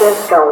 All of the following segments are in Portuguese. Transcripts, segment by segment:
Atenção,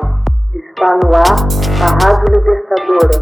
está no ar a Rádio Libertadora.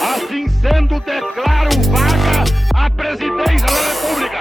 Assim sendo, declaro vaga a presidência da República.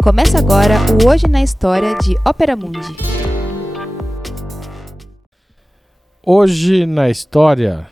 Começa agora o Hoje na História de Ópera Mundi. Hoje na História,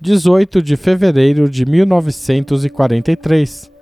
18 de fevereiro de 1943.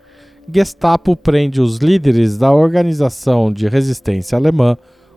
Gestapo prende os líderes da organização de resistência alemã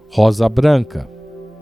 Rosa Branca.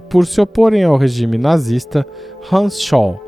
Por se oporem ao regime nazista, Hans Scholl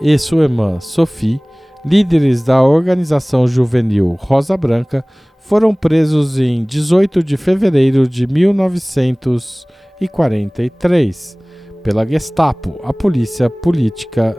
e sua irmã Sophie, líderes da organização juvenil Rosa Branca, foram presos em 18 de fevereiro de 1943 pela Gestapo, a polícia política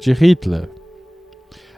de Hitler.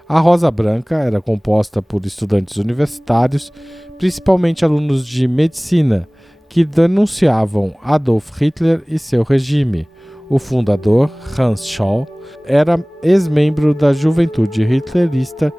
A Rosa Branca era composta por estudantes universitários, principalmente alunos de medicina, que denunciavam Adolf Hitler e seu regime. O fundador, Hans Scholl, era ex-membro da juventude hitlerista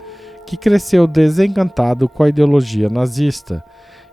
que cresceu desencantado com a ideologia nazista.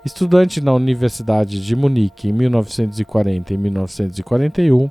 Estudante na Universidade de Munique em 1940 e 1941,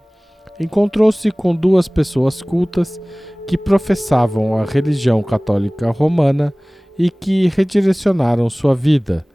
encontrou-se com duas pessoas cultas que professavam a religião católica romana e que redirecionaram sua vida.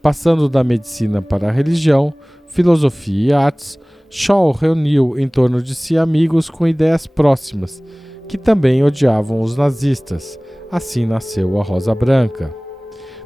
Passando da medicina para a religião, filosofia e artes, Shaw reuniu em torno de si amigos com ideias próximas, que também odiavam os nazistas. Assim nasceu a Rosa Branca.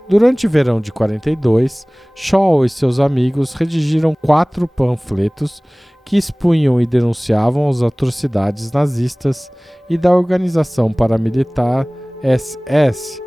Durante o verão de 42, Shaw e seus amigos redigiram quatro panfletos que expunham e denunciavam as atrocidades nazistas e da organização paramilitar SS,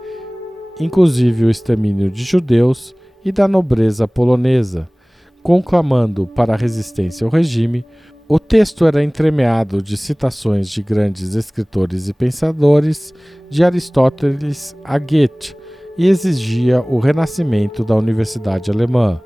inclusive o extermínio de judeus e da nobreza polonesa, conclamando para a resistência ao regime. O texto era entremeado de citações de grandes escritores e pensadores, de Aristóteles a Goethe, e exigia o renascimento da Universidade Alemã.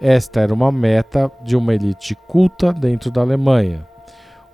Esta era uma meta de uma elite culta dentro da Alemanha.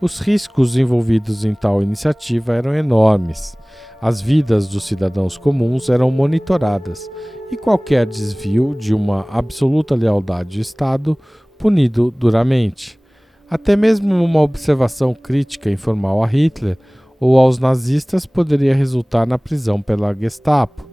Os riscos envolvidos em tal iniciativa eram enormes. As vidas dos cidadãos comuns eram monitoradas e qualquer desvio de uma absoluta lealdade ao Estado punido duramente. Até mesmo uma observação crítica informal a Hitler ou aos nazistas poderia resultar na prisão pela Gestapo.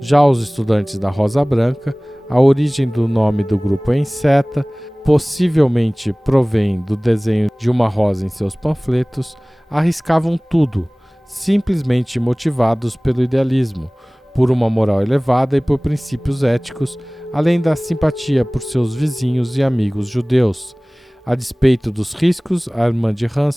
Já os estudantes da Rosa Branca a origem do nome do grupo é inseta, possivelmente provém do desenho de uma rosa em seus panfletos, arriscavam tudo, simplesmente motivados pelo idealismo, por uma moral elevada e por princípios éticos, além da simpatia por seus vizinhos e amigos judeus. A despeito dos riscos, a irmã de Hans,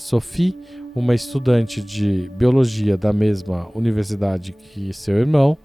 Sophie, uma estudante de biologia da mesma universidade que seu irmão,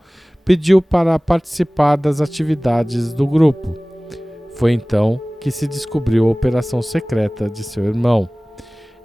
pediu para participar das atividades do grupo. Foi então que se descobriu a operação secreta de seu irmão.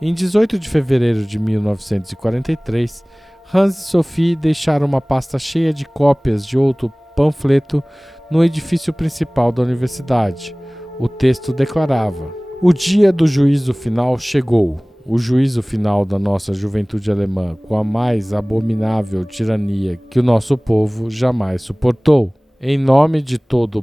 Em 18 de fevereiro de 1943, Hans e Sophie deixaram uma pasta cheia de cópias de outro panfleto no edifício principal da universidade. O texto declarava: O dia do juízo final chegou o juízo final da nossa juventude alemã com a mais abominável tirania que o nosso povo jamais suportou. Em nome de todo o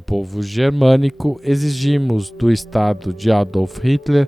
povo germânico, exigimos do Estado de Adolf Hitler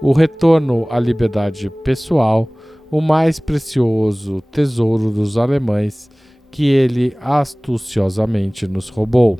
o retorno à liberdade pessoal, o mais precioso tesouro dos alemães que ele astuciosamente nos roubou.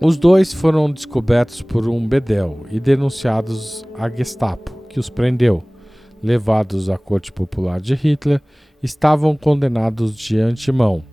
Os dois foram descobertos por um bedel e denunciados à Gestapo que os prendeu, levados à corte popular de Hitler, estavam condenados de antemão,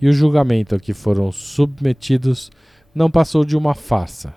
e o julgamento a que foram submetidos não passou de uma farsa.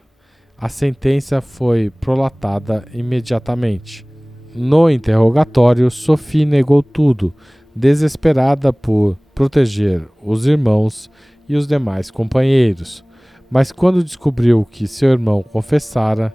A sentença foi prolatada imediatamente. No interrogatório, Sophie negou tudo, desesperada por proteger os irmãos e os demais companheiros. Mas quando descobriu que seu irmão confessara,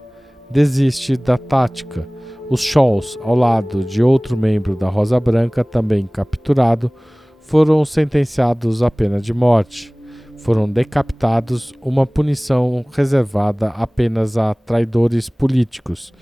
desiste da tática os Scholls, ao lado de outro membro da Rosa Branca, também capturado, foram sentenciados à pena de morte. Foram decapitados, uma punição reservada apenas a traidores políticos,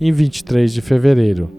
em 23 de fevereiro,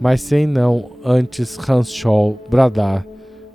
mas sem não antes Hans Scholl bradar: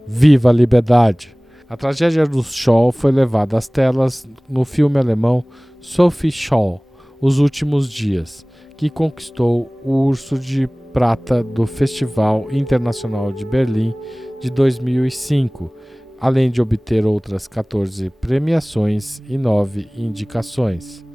Viva a liberdade! A tragédia dos Scholl foi levada às telas no filme alemão Sophie Scholl, Os Últimos Dias, que conquistou o Urso de Prata do Festival Internacional de Berlim de 2005, além de obter outras 14 premiações e 9 indicações.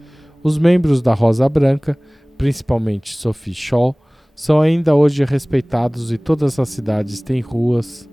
Os membros da Rosa Branca, principalmente Sophie Scholl, são ainda hoje respeitados e todas as cidades têm ruas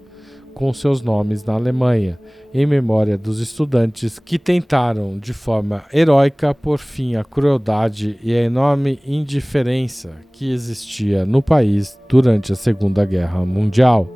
com seus nomes na Alemanha, em memória dos estudantes que tentaram, de forma heróica, por fim à crueldade e à enorme indiferença que existia no país durante a Segunda Guerra Mundial.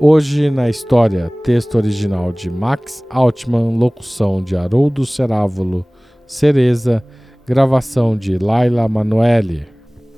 Hoje na história, texto original de Max Altman, locução de Haroldo Cerávulo, Cereza, gravação de Laila Manoeli.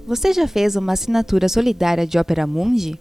Você já fez uma assinatura solidária de Opera Mundi?